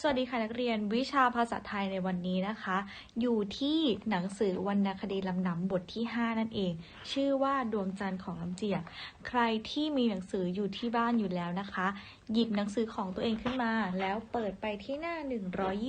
สวัสดีค่ะนักเรียนวิชาภาษาไทยในวันนี้นะคะ อยู่ที่หนังสือวรรณคดีลำนำบทที่ 5 นั่นเอง ชื่อว่าดวงจันทร์ของลำเจียก ใครที่มีหนังสืออยู่ที่บ้านอยู่แล้วนะคะ หยิบหนังสือของตัวเองขึ้นมา แล้วเปิดไปที่หน้า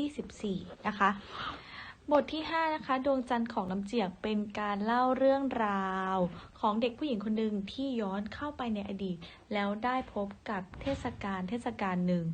124 นะคะ บทที่ 5 นะคะ ดวงจันทร์ของลำเจียกเป็นการเล่าเรื่องราว ของเด็กผู้หญิงคนหนึ่งที่ย้อนเข้าไปในอดีต แล้วได้พบกับเทศกาลเทศกาลหนึ่ง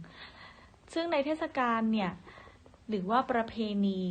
ซึ่งในเทศกาลเนี่ยหรือว่าประเพณี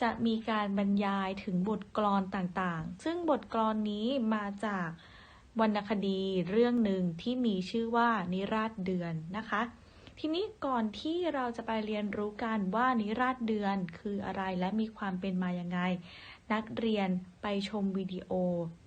จะมีการบรรยายถึงบทกลอนต่างๆ ซึ่งบทกลอนนี้มาจากวรรณคดีเรื่องหนึ่งที่มีชื่อว่านิราศเดือนนะคะ ทีนี้ก่อนที่เราจะไปเรียนรู้กันว่านิราศเดือนคืออะไรและมีความเป็นมายังไง นักเรียนไปชมวิดีโอ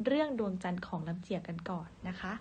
เรื่องดวงจันทร์ของลำเจียกกันก่อนนะคะ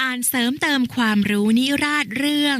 อ่านเสริมเติมความรู้นิราศเรื่อง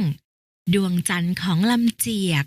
ดวงจันทร์ของลำเจียก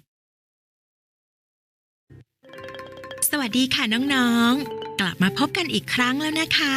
สวัสดีค่ะน้องๆ กลับมาพบกันอีกครั้งแล้วนะคะ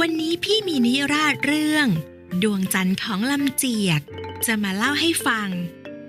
วันนี้พี่มีนิราศเรื่อง ดวงจันทร์ของลำเจียก จะมาเล่าให้ฟัง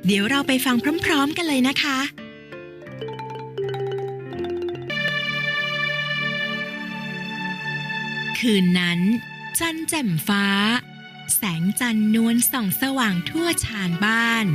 เดี๋ยวเราไปฟังพร้อมๆกันเลยนะคะ คืนนั้น จันทร์แจ่มฟ้า แสงจันทร์นวลส่องสว่างทั่วชานบ้าน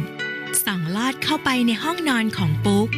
ส่องลอดเข้าไปในห้องนอนของปุ๊ก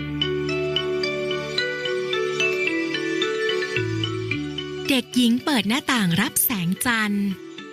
เด็กหญิงเปิดหน้าต่างรับแสงจันทร์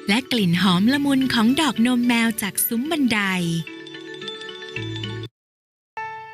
และกลิ่นหอมละมุนของดอกนมแมวจากซุ้มบันได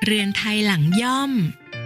เรือนไทยหลังย่อม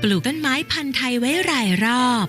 ปลูกต้นไม้พันธุ์ไทยไว้รายรอบ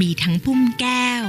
มีทั้งพุ่มแก้ว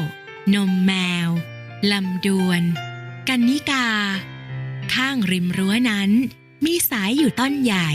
นมแมวลำดวน กันนิกา ข้างริมรั้วนั้น มีสายอยู่ต้นใหญ่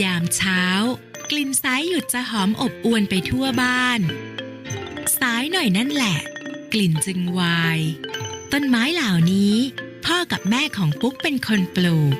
ยามเช้า กลิ่นสายหยุดจะหอมอบอวนไปทั่วบ้าน สายหน่อยนั่นแหละ กลิ่นจึงวาย ต้นไม้เหล่านี้ พ่อกับแม่ของปุ๊กเป็นคนปลูก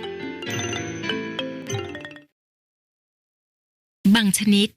บางชนิด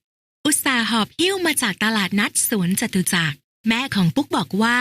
อุตสาหอบหิ้วมาจากตลาดนัดสวนจตุจักร แม่ของปุ๊กบอกว่า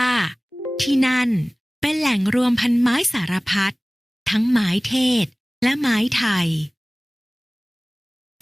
ที่นั่น เป็นแหล่งรวมพันไม้สารพัดทั้งไม้เทศและไม้ไทย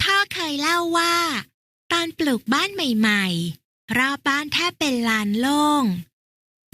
พ่อเคยเล่าว่า ตอนปลูกบ้านใหม่ๆ รอบบ้านแทบเป็นลานโล่ง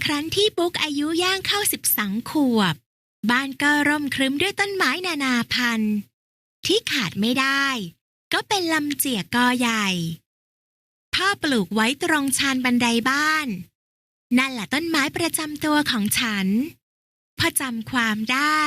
ครั้นที่ปุ๊กอายุย่างเข้าสิบสองขวบ บ้านก็ร่มครึ้มด้วยต้นไม้นานาพันธุ์ ที่ขาดไม่ได้ ก็เป็นลำเจียกกอใหญ่ พ่อปลูกไว้ตรงชานบันไดบ้าน นั่นแหละต้นไม้ประจำตัวของฉัน พอจำความได้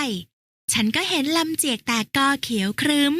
ฉันก็เห็นลำเจียกแตกกอเขียวครึ้ม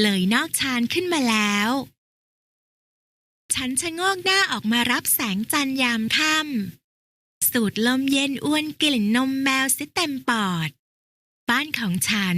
เลยนอกชานขึ้นมาแล้ว ฉันชะโงกหน้าออกมารับแสงจันทร์ยามค่ำสูดลมเย็นอ้วนกลิ่นนมแมวซิเต็มปอด บ้านของฉัน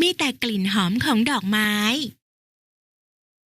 มีแต่กลิ่นหอมของดอกไม้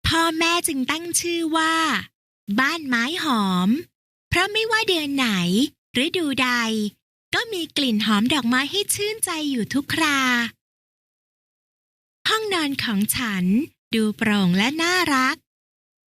พ่อแม่จึงตั้งชื่อว่า บ้านไม้หอม เพราะไม่ว่าเดือนไหน ฤดูใด ก็มีกลิ่นหอมดอกไม้ให้ชื่นใจอยู่ทุกครา ห้องนอนของฉันดูโปร่งและน่ารัก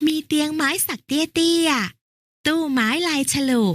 มีเตียงไม้สักเตี้ยๆ ตู้ไม้ลายฉลุ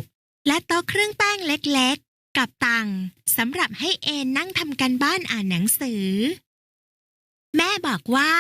และโต๊ะเครื่องแป้งเล็กๆ กับตังสำหรับให้เอนนั่งทำกันบ้านอ่านหนังสือ แม่บอกว่า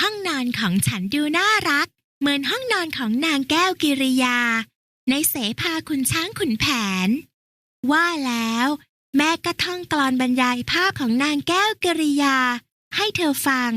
ห้องนอนของฉันดูน่ารัก เหมือนห้องนอนของนางแก้วกิริยา ในเสภาคุณช้างขุนแผน ว่าแล้ว แม่ก็ท่องกลอนบรรยายภาพของนางแก้วกิริยา ให้เธอฟัง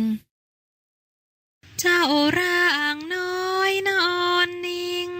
เจ้าร่างน้อยนอนนิ่ง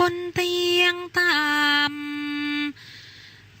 บนเตียงตาม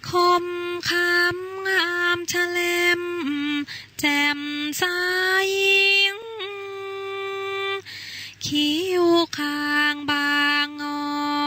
คมคำงามชะเลมแจ่มใสคิ้วคางบางอ่อ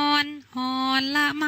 ละไม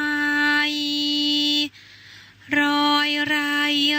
รอยไร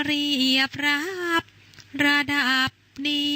เรียบรับระดับดี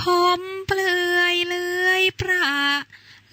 ผมเปลือยเลื่อยประ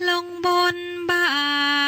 ลงบนบ่า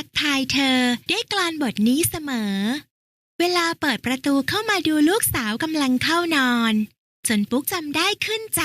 ทักทายเธอด้วยกลอนบทนี้เสมอ เวลาเปิดประตูเข้ามาดูลูกสาวกำลังเข้านอน จนปุ๊กจำได้ขึ้นใจ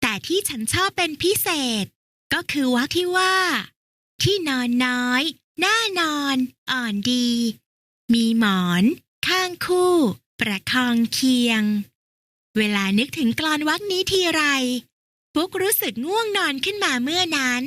แต่ที่ฉันชอบเป็นพิเศษ ก็คือวรรคที่ว่า ที่นอนน้อยน่านอน อ่อนดี มีหมอน ข้างคู่ ประคองเคียง เวลานึกถึงกลอนวรรคนี้ทีไรปุ๊กรู้สึกง่วงนอนขึ้นมาเมื่อนั้น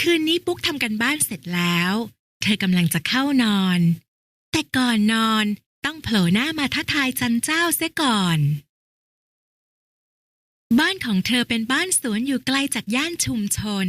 คืนนี้ปุ๊กทำกันบ้านเสร็จแล้ว เธอกำลังจะเข้านอน แต่ก่อนนอนต้องโผล่หน้ามาทักทายจันเจ้าเสียก่อน บ้านของเธอเป็นบ้านสวนอยู่ไกลจากย่านชุมชน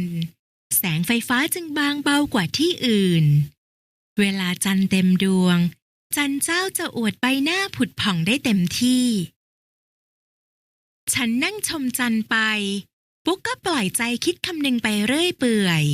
แสงไฟฟ้าจึงบางเบากว่าที่อื่น เวลาจันเต็มดวง จันเจ้าจะอวดใบหน้าผุดผ่องได้เต็มที่ ฉันนั่งชมจันไป ปุ๊กก็ปล่อยใจคิดคำนึงไปเรื่อยเปื่อย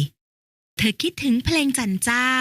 เธอคิดถึงเพลงจันเจ้า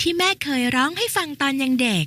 ที่แม่เคยร้องให้ฟังตอนยังเด็ก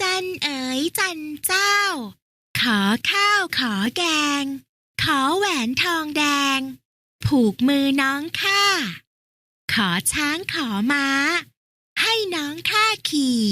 จันเอ๋ยจันเจ้า ขอข้าวขอแกง ขอแหวนทองแดง ผูกมือน้องข้า ขอช้างขอม้า ให้น้องข้าขี่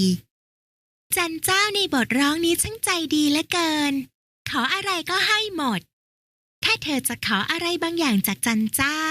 จันเจ้าในบทร้องนี้ช่างใจดีเหลือเกิน ขออะไรก็ให้หมด เธอจะขออะไรบางอย่างจากจันเจ้า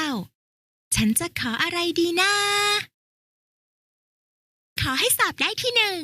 ฉันจะขออะไรดีนะ ขอให้สอบได้ที่หนึ่ง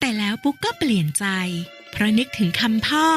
แต่แล้วปุ๊กก็เปลี่ยนใจ เพราะนึกถึงคำพ่อ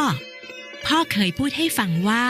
พ่อเคยพูดให้ฟังว่า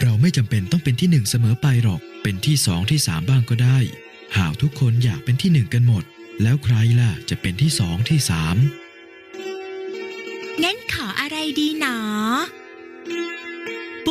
เราไม่จำเป็นต้องเป็นที่หนึ่งเสมอไปหรอก เป็นที่สองที่สามบ้างก็ได้ หากทุกคนอยากเป็นที่หนึ่งกันหมด แล้วใครล่ะจะเป็นที่สองที่สามงั้นขออะไรดีหนอ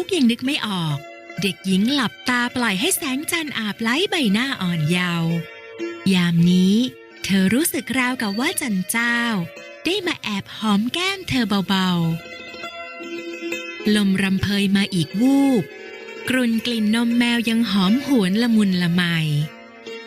ปุ๊กยังนึกไม่ออก เด็กหญิงหลับตาปล่อยให้แสงจันทร์อาบไล้ใบหน้าอ่อนเยาว์ยามนี้ เธอรู้สึกราวกับว่าจันเจ้า ได้มาแอบหอมแก้มเธอเบาๆ ลมรำเพยมาอีกวูบ กลุ่นกลิ่นนมแมวยังหอมหวนละมุนละไม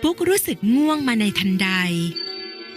ปุ๊กรู้สึกง่วงมาในทันใด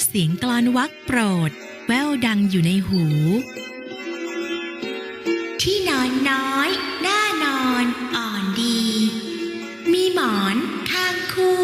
เสียงกลอนวักโปรด แววดังอยู่ในหู ที่นอนน้อย อนข้างคู่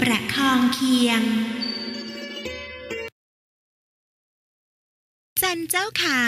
ประคองเคียง จันเจ้าขา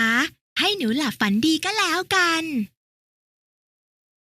ให้หนูหลับฝันดีก็แล้วกัน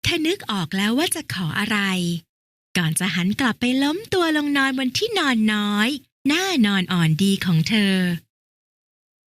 เธอนึกออกแล้วว่าจะขออะไร ก่อนจะหันกลับไปล้มตัวลงนอนบนที่นอนน้อย หน้านอนอ่อนดีของเธอ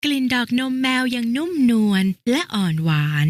กลิ่นดอกนมแมวยังนุ่มนวลและอ่อนหวาน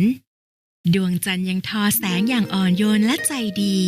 ดวงจันทร์ยังทอแสงอย่างอ่อนโยนและใจดี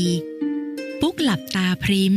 ปุ๊กหลับตาพริ้ม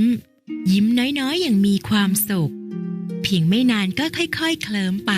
ยิ้มน้อยๆ อย่างมีความสุข เพียงไม่นานก็ค่อยๆ เคลิ้มไป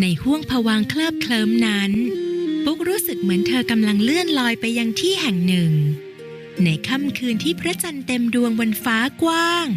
ในห้วงผวังค์เคลิบเคลิ้มนั้น ปุ๊กรู้สึกเหมือนเธอกำลังเลื่อนลอยไปยังที่แห่งหนึ่ง ในค่ำคืนที่พระจันทร์เต็มดวงบนฟ้ากว้าง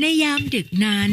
ในยามดึกนั้น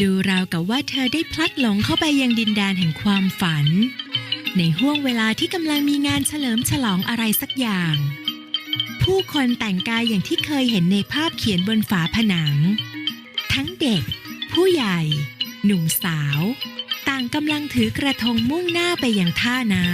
ดูราวกับว่าเธอได้พลัดหลงเข้าไปยังดินแดนแห่งความฝัน ในห้วงเวลาที่กำลังมีงานเฉลิมฉลองอะไรสักอย่าง ผู้คนแต่งกายอย่างที่เคยเห็นในภาพเขียนบนฝาผนัง ทั้งเด็ก ผู้ใหญ่ หนุ่มสาว ต่างกำลังถือกระทงมุ่งหน้าไปยังท่าน้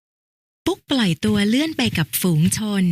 ำปุ๊กปล่อยตัวเลื่อนไปกับฝูงชน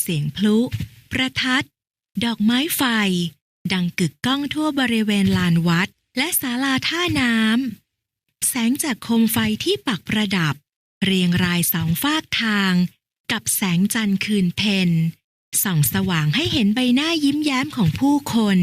เสียงพลุ ประทัด ดอกไม้ไฟ ดังกึกก้องทั่วบริเวณลานวัด และศาลาท่าน้ำ แสงจากโคมไฟที่ปักประดับ เรียงรายสองฟากทาง กับแสงจันทร์คืนเพนส่องสว่างให้เห็นใบหน้ายิ้มแย้มของผู้คน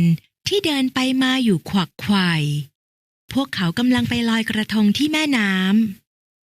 ที่เดินไปมาอยู่ขวักไขว่พวกเขากำลังไปลอยกระทงที่แม่น้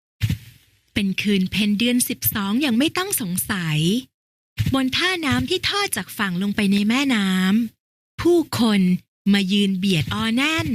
ำ เป็นคืนเพนเดือนสิบสองอย่างไม่ต้องสงสัย บนท่าน้ำที่ทอดจากฝั่งลงไปในแม่น้ำ ผู้คนมายืนเบียดออแน่น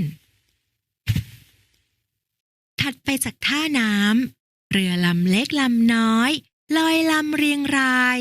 ถัดไปจากท่าน้ำเรือลำเล็กลำน้อย ลอยลำเรียงราย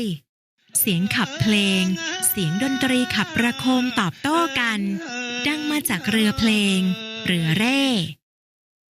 เสียงขับเพลง เสียงดนตรีขับประโคมตอบโต้กัน ดังมาจากเรือเพลง เรือเร่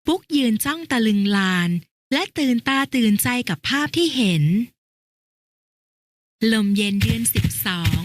ปุ๊กยืนจ้องตะลึงลาน และตื่นตาตื่นใจกับภาพที่เห็น ลมเย็นเดือนสิบสอง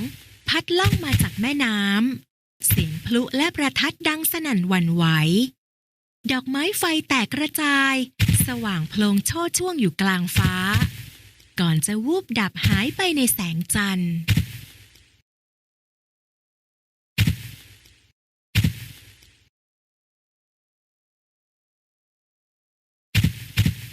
พัดล่องมาจากแม่น้ำเสียงพลุและประทัดดังสนั่นหวั่นไหว ดอกไม้ไฟแตกกระจาย สว่างโพลงโชดช่วงอยู่กลางฟ้า ก่อนจะวูบดับหายไปในแสงจันทร์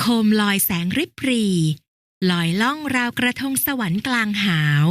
โคมลอยแสงริบหรีลอยล่องราวกระทงสวรรค์กลางหาว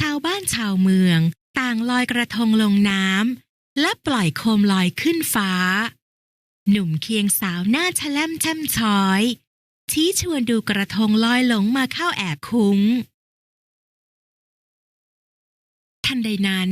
ชาวบ้านชาวเมือง ต่างลอยกระทงลงน้ำและปล่อยโคมลอยขึ้นฟ้า หนุ่มเคียงสาวหน้าชะแล่มแช่มช้อย ชี้ชวนดูกระทงลอยหลงมาเข้าแอบคุ้ง ทันใดนั้น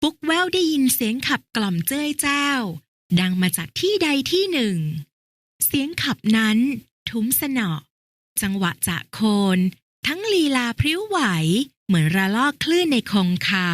ปุ๊กแววได้ยินเสียงขับกล่อมเจ้ยเจ้า ดังมาจากที่ใดที่หนึ่ง เสียงขับนั้น ทุ้มสนอจังหวะจะโคน ทั้งลีลาพริ้วไหว เหมือนระลอกคลื่นในคงคา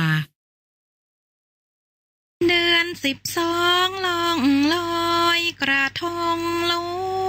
เดือนสิบสองลองลอยกระทงล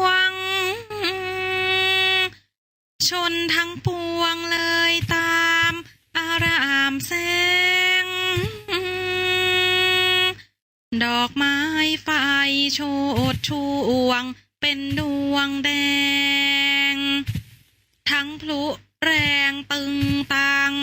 วง ชนทั้งปวงเลยตามอารามแสง ดอกไม้ไฟโชดช่วง เป็นดวงแดง ทั้งพลุ แรงตึงตัง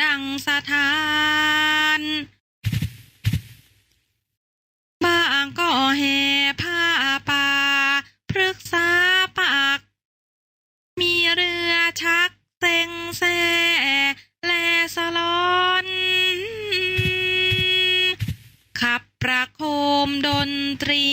ดังสถานบางก็แห่ผ้าป่าพฤกษาปาก มีเรือชักเซ็งแซ่แลสลอนขับประโคมดนตรี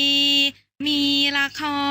มีละคร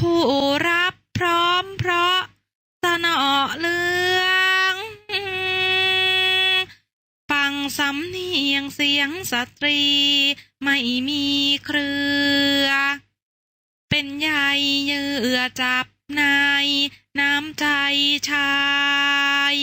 คู่รับพร้อมเพราะสนอเลืองฟังสำเนียงเสียงสตรี ไม่มีเครือ เป็นใยเยื่อจับในน้ำใจชาย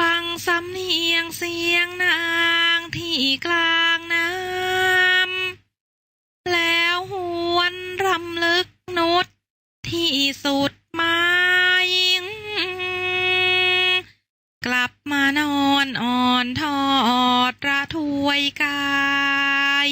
ฟังสำเนียงเสียงนางที่กลางน้ำ ที่สุดไม้กลับมานอนอ่อนทอดระทวยกาย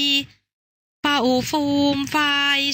เป่าฟูมไฟ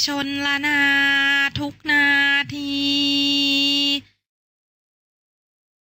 ชนละนาทุกนาที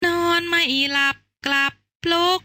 นอนไม่หลับกลับปลุก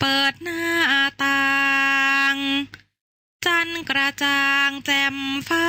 เปิดหน้าต่าง จันกระจ่างแจ่มฟ้า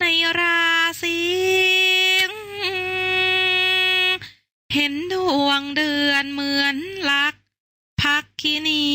ในรา ศีเห็นดวงเดือนเหมือนลัก พักคินี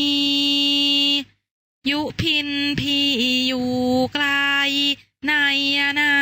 ยุพินพี่อยู่ไกลในนา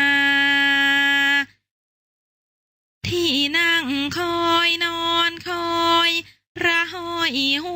ที่นั่งคอยนอนคอยระหอยห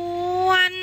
วน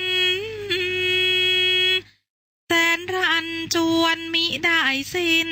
แสนรันจวนมิได้สิ้น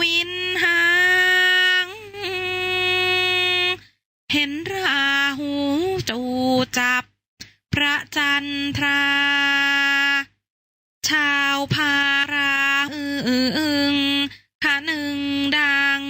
วินหาง เห็นราหูจูจับ พระจันทรา ชาวพาราอืออึงขะหนึ่งดัง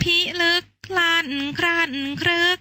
พิลึกลั่นครั่นครึก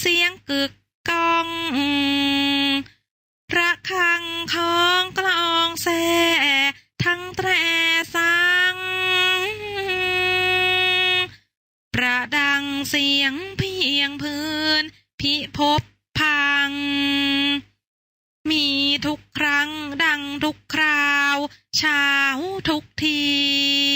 เสียงกึกก้อง ระฆังของกลองแซ่ทั้ง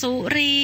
สุรี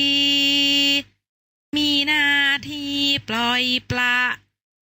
มีหน้าที่ปล่อยปละ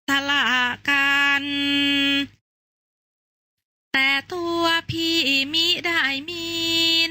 สละกัน แต่ตัวพี่มิได้มี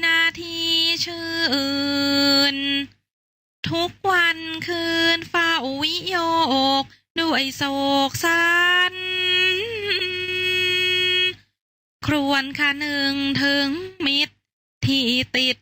หน้าที่ชื่น ทุกวันคืนเฝ้าวิโยกด้วยโศกสันครวนคะหนึ่งถึงมิตรที่ติด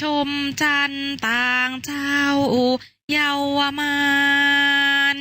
ชมจันต่างเจ้าเยาวมาน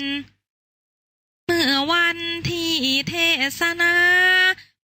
เมื่อวันที่เทศนา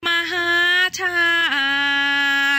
มหาชา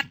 ติ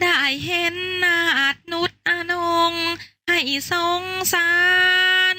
ได้เห็นนาดนุษอนง ให้สงสาร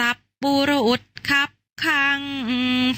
ตับบุรุษขับขัง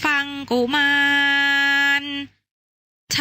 ฟังกุมาร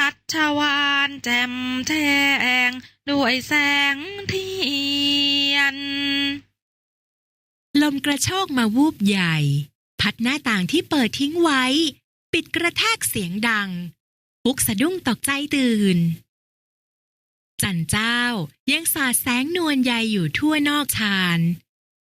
ชัดชวานแจ่มแจ้งด้วยแสงเทียน ลมกระโชกมาวูบใหญ่ พัดหน้าต่างที่เปิดทิ้งไว้ ปิดกระแทกเสียงดัง ปุ๊กสะดุ้งตกใจตื่น จันเจ้ายังสาดแสงนวลใยอยู่ทั่วนอกชาน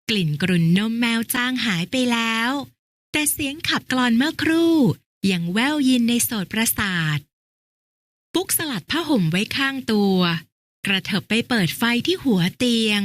กลิ่นกรุ่นนมแมวจางหายไปแล้ว แต่เสียงขับกลอนเมื่อครู่ยังแว่วยินในโสดประสาท ปุ๊กสลัดผ้าห่มไว้ข้างตัว กระเถิบไปเปิดไฟที่หัวเตียง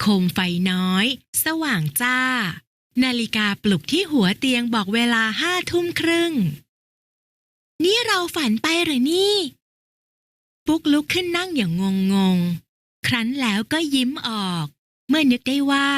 โคมไฟน้อย สว่างจ้า นาฬิกาปลุกที่หัวเตียงบอกเวลาห้าทุ่มครึ่ง นี่เราฝันไปหรือนี่ ปุ๊กลุกขึ้นนั่งอย่างงงงครั้นแล้วก็ยิ้มออก เมื่อนึกได้ว่า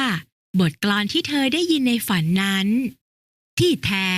บทกลอนที่เธอได้ยินในฝันนั้น ที่แท้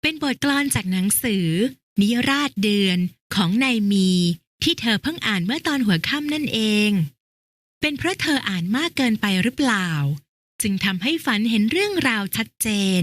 เป็นบทกลอนจากหนังสือ นิราชเดือนของนายมี ที่เธอเพิ่งอ่านเมื่อตอนหัวค่ำนั่นเอง เป็นเพราะเธออ่านมากเกินไปหรือเปล่า จึงทำให้ฝันเห็นเรื่องราวชัดเจน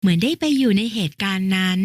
เหมือนได้ไปอยู่ในเหตุการณ์นั้น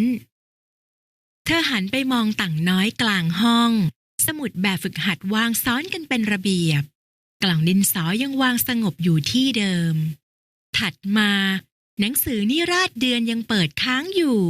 เธอหันไปมองต่างน้อยกลางห้อง สมุดแบบฝึกหัดวางซ้อนกันเป็นระเบียบ กล่องดินสอยังวางสงบอยู่ที่เดิม ถัดมา หนังสือนิราชเดือนยังเปิดค้างอยู่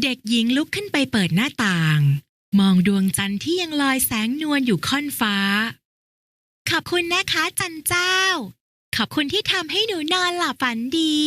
เด็กหญิงลุกขึ้นไปเปิดหน้าต่าง มองดวงจันทร์ที่ยังลอยแสงนวลอยู่ค่อนฟ้า ขอบคุณนะคะจันเจ้า ขอบคุณที่ทำให้หนูนอนหลับฝันดี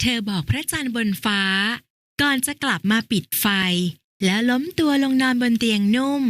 เธอบอกพระจันทร์บนฟ้า ก่อนจะกลับมาปิดไฟ แล้วล้มตัวลงนอนบนเตียงนุ่ม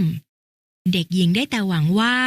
เด็กหญิงได้แต่หวังว่า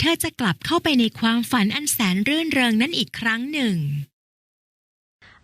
เธอจะกลับเข้าไปในความฝันอันแสนรื่นเริงนั้นอีกครั้งหนึ่ง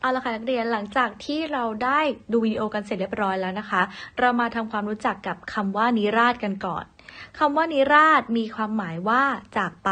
เอาละค่ะนักเรียนหลังจากที่เราได้ดูวิดีโอกันเสร็จเรียบร้อยแล้วนะคะ เรามาทำความรู้จักกับคำว่านิราศกันก่อนคำว่านิราศมีความหมายว่าจากไป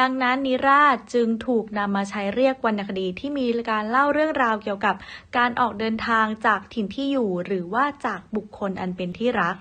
ดังนั้นนิราศจึงถูกนำมาใช้เรียกวรรณคดีที่มีการเล่าเรื่องราวเกี่ยวกับการออกเดินทางจากถิ่นที่อยู่ หรือว่าจากบุคคลอันเป็นที่รัก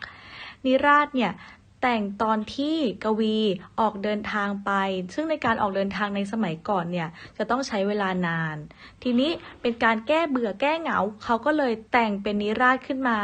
นิราศเนี่ย แต่งตอนที่กวีออกเดินทางไป ซึ่งในการออกเดินทางในสมัยก่อนเนี่ยจะต้องใช้เวลานาน ทีนี้เป็นการแก้เบื่อแก้เหงา เขาก็เลยแต่งเป็นนิราศขึ้นมา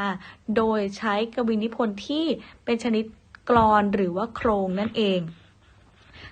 โดยใช้กวีนิพนธ์ที่เป็นชนิดกลอนหรือว่าโครงนั่นเอง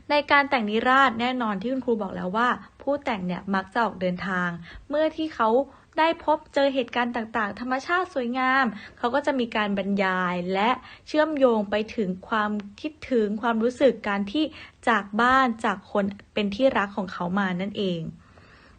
ในการแต่งนิราศแน่นอนที่คุณครูบอกแล้วว่า ผู้แต่งเนี่ยมักจะออกเดินทาง เมื่อที่เขาได้พบเจอเหตุการณ์ต่างๆ ธรรมชาติสวยงาม เขาก็จะมีการบรรยายและเชื่อมโยงไปถึงความคิดถึงความรู้สึกการที่จากบ้านจากคนเป็นที่รักของเขามานั่นเอง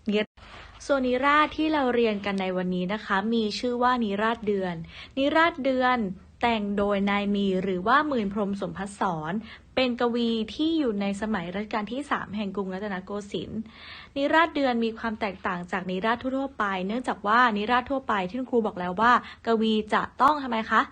เนส่วนนิราชที่เราเรียนกันในวันนี้นะคะ มีชื่อว่านิราชเดือน นิราชเดือน แต่งโดยนายมีหรือว่าหมื่นพรมสมพัสรเป็นกวีที่อยู่ในสมัยรัชกาลที่ 3 แห่งกรุงรัตนโกสินทร์นิราศเดือนมีความแตกต่างจากนิราศทั่วไป เนื่องจากว่านิราศทั่วไปที่คุณครูบอกแล้วว่า กวีจะต้องทำไมคะ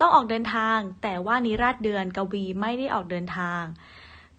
ต้องออกเดินทาง แต่ว่านิราศเดือนกวีไม่ได้ออกเดินทาง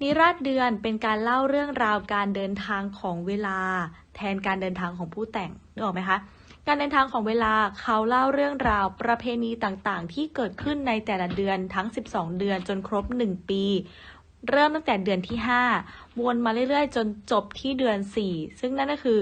นิราศเดือนเป็นการเล่าเรื่องราวการเดินทางของเวลา แทนการเดินทางของผู้แต่งนึกออกไหมคะ การเดินทางของเวลาเขาเล่าเรื่องราวประเพณีต่างๆ ที่เกิดขึ้นในแต่ละเดือนทั้ง 12 เดือนจนครบ 1 ปี เริ่มตั้งแต่เดือนที่ 5 วนมาเรื่อยๆ จนจบที่เดือน 4 ซึ่งนั่นก็คือ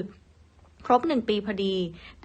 ครบ 1 ปีพอดี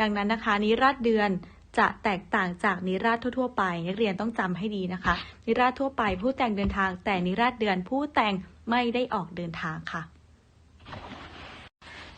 ดังนั้นนะคะนิราศเดือนจะแตกต่างจากนิราศทั่ว ๆ ไป นักเรียนต้องจำให้ดีนะคะ นิราศทั่วไปผู้แต่งเดินทาง แต่นิราศเดือนผู้แต่งไม่ได้ออกเดินทางค่ะ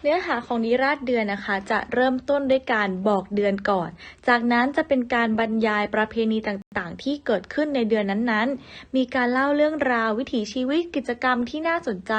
เนื้อหาของนิราศเดือนนะคะ จะเริ่มต้นด้วยการบอกเดือนก่อน จากนั้นจะเป็นการบรรยายประเพณีต่างๆ ที่เกิดขึ้นในเดือนนั้นๆ มีการเล่าเรื่องราววิถีชีวิตกิจกรรมที่น่าสนใจ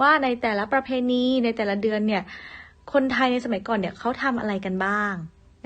ว่าในแต่ละประเพณีในแต่ละเดือนเนี่ยคนไทยในสมัยก่อนเนี่ยเขาทำอะไรกันบ้าง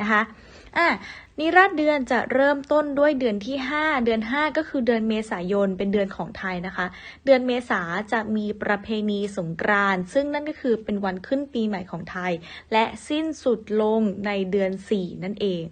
นะคะอะ นิราศเดือนจะเริ่มต้นด้วยเดือนที่ 5 เดือน 5 ก็คือเดือนเมษายนเป็นเดือนของไทยนะคะ เดือนเมษาจะมีประเพณีสงกรานต์ซึ่งนั่นก็คือเป็นวันขึ้นปีใหม่ของไทย และสิ้นสุดลงในเดือน 4 นั่นเอง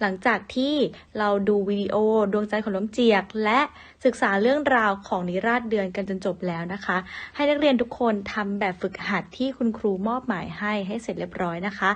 หลังจากที่เราดูวิดีโอดวงใจของล้มเจียก และศึกษาเรื่องราวของนิราศเดือนกันจนจบแล้วนะคะ ให้นักเรียนทุกคนทำแบบฝึกหัดที่คุณครูมอบหมายให้ให้เสร็จเรียบร้อยนะคะ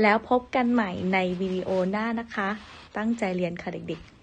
แล้วพบกันใหม่ในวิดีโอหน้านะคะ ตั้งใจเรียนค่ะเด็กๆ